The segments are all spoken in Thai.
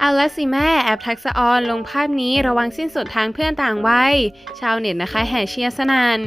เอาละสิแม่แอบทักษะออนลงภาพนี้ระวังสิ้นสุดทางเพื่อนต่างวัยชาวเน็ตนะคะ แห่เชียร์สนาน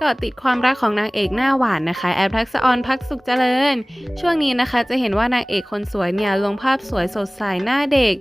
กาะติดความรักของนางเอกหน้าหวานนะคะ แอบทักษะออนพักสุขเจริญ ช่วงนี้นะคะจะเห็นว่านางเอกคนสวยเนี่ยลงภาพสวยสดใสหน้าเด็ก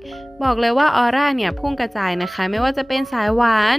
บอกเลยว่าออร่าเนี่ยพุ่งกระจายนะคะ ไม่ว่าจะเป็นสายหวาน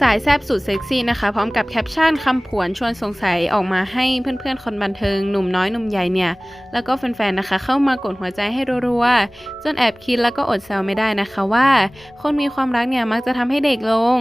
สายแซบสุดเซ็กซี่นะคะ พร้อมกับแคปชั่นคำผวนชวนสงสัยออกมาให้เพื่อนๆ คนบันเทิงหนุ่มน้อยหนุ่มใหญ่เนี่ย แล้วก็แฟนๆ นะคะ เข้ามากดหัวใจให้รัวๆจนแอบคิดแล้วก็อดแซวไม่ได้นะคะว่า คนมีความรักเนี่ยมักจะทำให้เด็กลง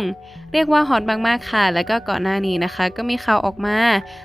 เรียกว่าฮอตมากๆค่ะ แล้วก็ก่อนหน้านี้นะคะ ก็มีข่าวออกมา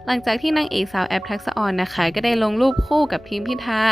หลังจากที่นางเอกสาวแอปทักษออนนะคะ ก็ได้ลงรูปคู่กับพิมพิธา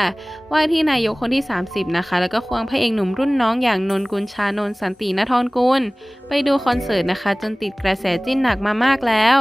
ว่าที่นายกคนที่ 30 นะคะ แล้วก็ควงพระเอกหนุ่มรุ่นน้องอย่างนนกุลชานนสันตินทรกุลไปดูคอนเสิร์ตนะคะจนติดกระแสจิ้นหนักมามากแล้ว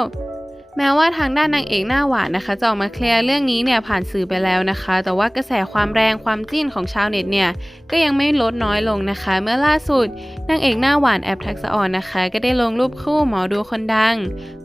แม้ว่าทางด้านนางเอกหน้าหวานนะคะจะออกมาเคลียร์เรื่องนี้เนี่ยผ่านสื่อไปแล้วนะคะ แต่ว่ากระแสความแรงความจิ้นของชาวเน็ตเนี่ยก็ยังไม่ลดน้อยลงนะคะ เมื่อล่าสุดนางเอกหน้าหวานแอบทักษะออนนะคะ ก็ได้ลงรูปคู่หมอดูคนดัง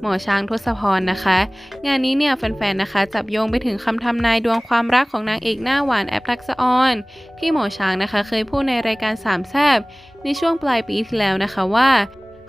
หมอช้างทศพรนะคะ งานนี้เนี่ยแฟนๆนะคะจับโยงไปถึงคำทำนายดวงความรักของนางเอกหน้าหวานแอบทักษะออน ที่หมอช้างนะคะ เคยพูดในรายการสามแซบในช่วงปลายปีที่แล้วนะคะว่า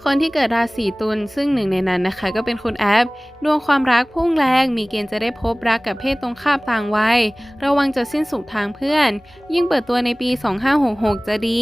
คนที่เกิดราศีตุลซึ่งหนึ่งในนั้นนะคะ ก็เป็นคุณแอฟดวงความรักพุ่งแรงมีเกณฑ์จะได้พบรักกับเพศตรงข้ามต่างวัยระวังจะสิ้นสุดทางเพื่อน ยิ่งเปิดตัวในปี 2566 จะดี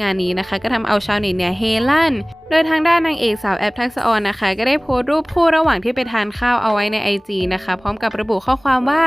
งานนี้นะคะก็ทำเอาชาวเน็ตเนี่ยเฮลั่นโดยทางด้านนางเอกสาวแอปทักษออนนะคะ ก็ได้โพสต์รูปคู่ระหว่างที่ไปทานข้าวเอาไว้ใน IG นะคะ พร้อมกับระบุข้อความว่า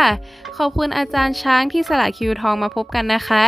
ขอบคุณอาจารย์ช้างที่สละคิวทองมาพบกันนะคะ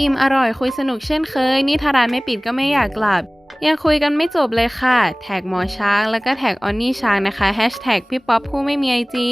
อิ่มอร่อยคุยสนุกเช่นเคย นี่ทารานไม่ปิดก็ไม่อยากกลับ ยังคุยกันไม่จบเลยค่ะ แท็กหมอช้างแล้วก็แท็กออนนี่ช้างนะคะแฮชแท็กพี่ป๊อปผู้ไม่มีไอจี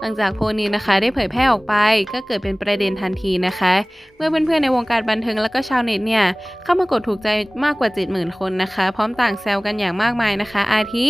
หลังจากโพนี้นะคะได้เผยแพร่ออกไป ก็เกิดเป็นประเด็นทันทีนะคะ เมื่อเพื่อนๆในวงการบันเทิงแล้วก็ชาวเน็ตเนี่ยเข้ามากดถูกใจมากกว่า 70,000 คนนะคะ พร้อมต่างแซวกันอย่างมากมายนะคะ อาทิ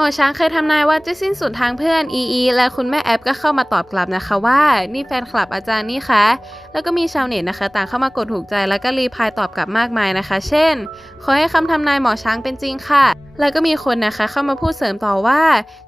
หมอช้างเคยทำนายว่าจะสิ้นสุดทางเพื่อนอีอีและคุณแม่แอปก็เข้ามาตอบกลับนะคะว่า นี่แฟนคลับอาจารย์นี่คะ แล้วก็มีชาวเน็ตนะคะ ต่างเข้ามากดถูกใจแล้วก็รีพายตอบกลับมากมายนะคะ เช่น ขอให้คำทำนายหมอช้างเป็นจริงค่ะ แล้วก็มีคนนะคะเข้ามาพูดเสริมต่อว่า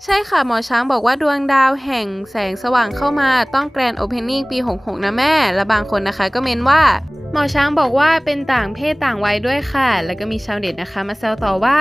ใช่ค่ะหมอช้างบอกว่าดวงดาวแห่งแสงสว่างเข้ามาต้องแกรนโอเพนนิ่งปี 66 นะแม่ และบางคนนะคะก็เม้นว่า หมอช้างบอกว่าเป็นต่างเพศต่างวัยด้วยค่ะ แล้วก็มีชาวเน็ตนะคะ มาแซวต่อว่า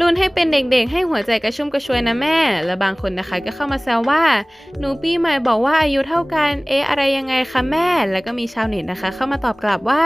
รุ่นให้เป็นเด็กๆ ให้หัวใจกระชุ่มกระชวยนะแม่ และบางคนนะคะก็เข้ามาแซวว่าหนูปีใหม่บอกว่าอายุเท่ากัน เอ๊ะอะไรยังไงคะแม่ แล้วก็มีชาวเน็ตนะคะ เข้ามาตอบกลับว่า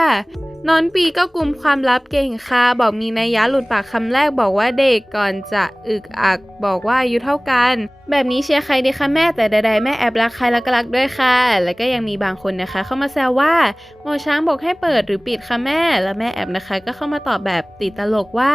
นอนปีก็กลุ่มความลับเก่งค่ะ บอกมีนัยยะหลุดปากคำแรกบอกว่าเด็กก่อนจะอึกอัก บอกว่าอายุเท่ากัน แบบนี้เชียร์ใครดีคะแม่แต่ใดๆแม่แอบรักใครแล้วก็รักด้วยค่ะ แล้วก็ยังมีบางคนนะคะ เข้ามาแซวว่าหมอช้างบอกให้เปิดหรือปิดคะแม่ และแม่แอบนะคะ ก็เข้ามาตอบแบบติดตลกว่า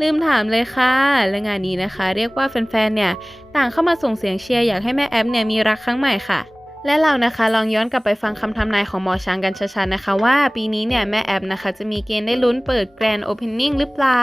ลืมถามเลยค่ะ และงานนี้นะคะ เรียกว่าแฟนๆเนี่ย ต่างเข้ามาส่งเสียงเชียร์อยากให้แม่แอปเนี่ยมีรักครั้งใหม่ค่ะ และเรานะคะลองย้อนกลับไปฟังคำทำนายของหมอช้างกันชัดๆนะคะ ว่าปีนี้เนี่ยแม่แอปนะคะจะมีเกณฑ์ได้ลุ้นเปิดแกรนด์โอเพนนิ่งหรือเปล่า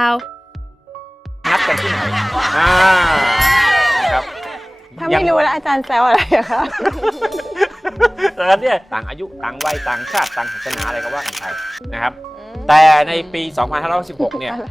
นัดกันที่ไหนอ่าครับถ้าไม่รู้แล้วอาจารย์แซวอะไรอะคะดังนั้นเนี่ยต่างอายุต่างวัยต่างชาติต่างศาสนาอะไรก็ว่ากันไปนะครับ แต่ในปี 2516 เนี่ยอะไร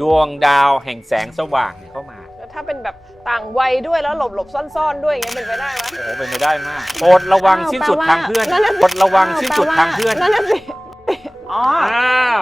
ดวงดาวแห่งแสงสว่างเนี่ยเข้ามาแล้ว ถ้าเป็นแบบต่างวัยด้วยแล้วหลบหลบๆซ่อนๆ ด้วยอย่างเงี้ยเป็นไปได้ไหมโอ้โหเป็นไปได้มากโปรดระวังสิ้นสุดทางเพื่อนนั่นน่ะสิโปรดระวังสิ้นสุดทางเพื่อนนั่นน่ะสิอ๋ออ้าว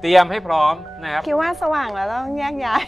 เตรียมให้พร้อมนะครับคิดว่าสว่างแล้วต้องแยกย้าย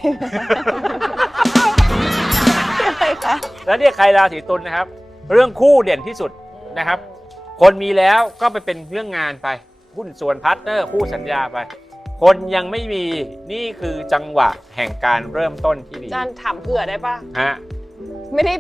อะไรคะแล้วเนี่ยใครราศีตุลนะครับ เรื่องคู่เด่นที่สุดนะครับ คนมีแล้วก็ไปเป็นเรื่องงานไปหุ้นส่วนพาร์ทเนอร์คู่สัญญาไป คนยังไม่มีนี่คือจังหวะแห่งการเริ่มต้นที่ดีอาจารย์ถามเผื่อได้ปะฮะไม่ได้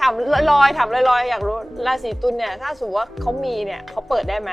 ถามลอยๆถามลอยๆอยากรู้ราศีตุลเนี่ยถ้าสมมติว่าเขามีเนี่ยเขาเปิดได้ไหม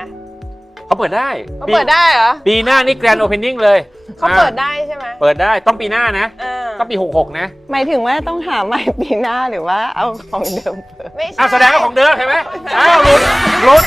เขาเปิดได้เขาเปิดได้เหรอปีหน้านี่แกรนด์โอเพนนิ่งเลยเขาเปิดได้ใช่ไหมเปิดได้ต้องปีหน้านะเออก็ปี 66 นะ หมายถึงว่าต้องหาใหม่ปีหน้าหรือว่าเอาของเดิมเปิดไม่ใช่อ้าวแสดงว่าของเดิมเห็นไหมอ้าวลุ้นลุ้น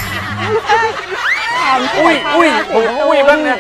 ถามอุ้ยอุ้ยผมอุ้ยบ้างเนี่ย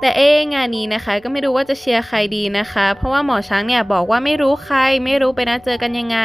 แต่เอ๊ะงานนี้นะคะก็ไม่รู้ว่าจะเชียร์ใครดีนะคะ เพราะว่าหมอช้างเนี่ยบอกว่าไม่รู้ใคร ไม่รู้ไปนะเจอกันยังไง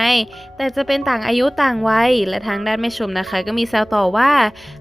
แต่จะเป็นต่างอายุต่างวัยและทางด้านแม่ชมนะคะ ก็มีแซวต่อว่า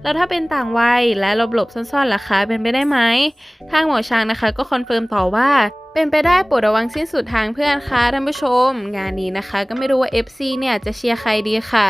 แล้วถ้าเป็นต่างวัยและหลบๆซ่อนๆล่ะคะเป็นไปได้ไหมทางหมอช้างนะคะ ก็คอนเฟิร์มต่อว่า เป็นไปได้โปรดระวังสิ้นสุดทางเพื่อนค่ะท่านผู้ชม งานนี้นะคะ ก็ไม่รู้ว่า FC เนี่ยจะเชียร์ใครดีค่ะ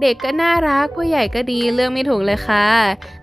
เด็กก็น่ารักผู้ใหญ่ก็ดีเลือกไม่ถูกเลยค่ะ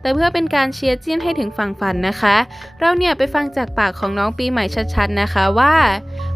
แต่เพื่อเป็นการเชียร์จิ้นให้ถึงฝั่งฝันนะคะ เราเนี่ยไปฟังจากปากของน้องปีใหม่ชัดๆนะคะว่า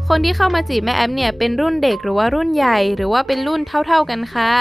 คนที่เข้ามาจีบแม่แอปเนี่ยเป็นรุ่นเด็กหรือว่ารุ่นใหญ่ หรือว่าเป็นรุ่นเท่าๆกันค่ะ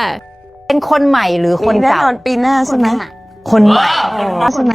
เป็นคนใหม่หรือคนแน่เก่านอนปีหน้าใช่ไหมคนใหม่ ใช่ไหม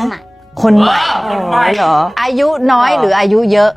คนใหม่อ๋อเหรอ อายุน้อยหรืออายุเยอะ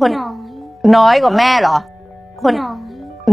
คนน้อยน้อยกว่าแม่เหรอ คนน้อย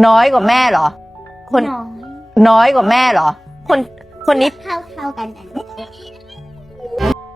น้อยกว่าแม่เหรอ คนน้อยน้อยกว่าแม่เหรอ คนคนนี้เท่าเท่ากันแต่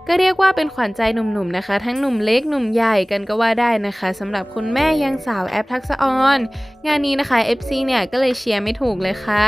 ก็เรียกว่าเป็นขวัญใจหนุ่มๆนะคะ ทั้งหนุ่มเล็กหนุ่มใหญ่กันก็ว่าได้นะคะสำหรับคุณแม่ยังสาวแอปทักษะออน งานนี้นะคะ FC เนี่ยก็เลยเชียร์ไม่ถูกเลยค่ะ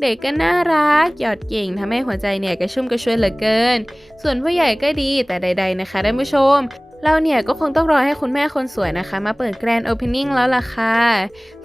เด็กก็น่ารัก หยอดเก่งทำให้หัวใจเนี่ยกระชุ่มกระชวยเหลือเกิน ส่วนผู้ใหญ่ก็ดีแต่ใด ๆนะคะท่านผู้ชม เราเนี่ยก็คงต้องรอให้คุณแม่คนสวยนะคะ มาเปิดแกรนด์โอเพนนิ่งแล้วล่ะค่ะ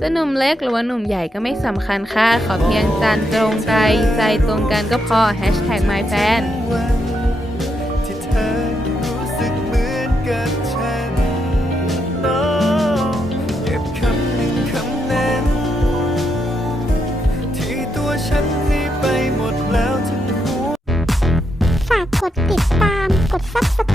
จะหนุ่มเล็กหรือว่าหนุ่มใหญ่ก็ไม่สำคัญค่ะ ขอเพียงจันตรงใจ ใจตรงกันก็พอ hashtag my fan